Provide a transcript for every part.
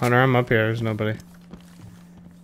Hunter, I'm up here. There's nobody.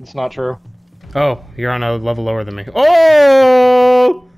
It's not true. Oh, you're on a level lower than me. Oh!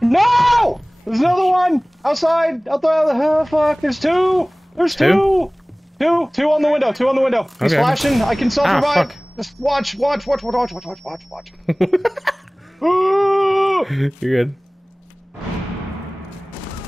No! There's another one! Outside! Outside! Oh, fuck! There's two! There's two! Two! Two, on the window! Two on the window! He's okay. flashing! I can self-revive! Ah, Just watch! Watch! Watch! Watch! Watch! Watch! Watch! Watch! You're good.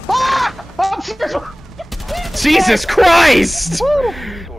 Ah! Oh, Jesus Christ!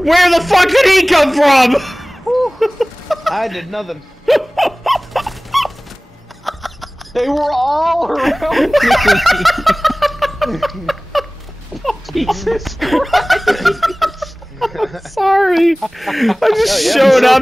Woo! Where the fuck did he come from? I did nothing. They were all around me! Jesus Christ! Sorry. I just Oh, yeah. showed up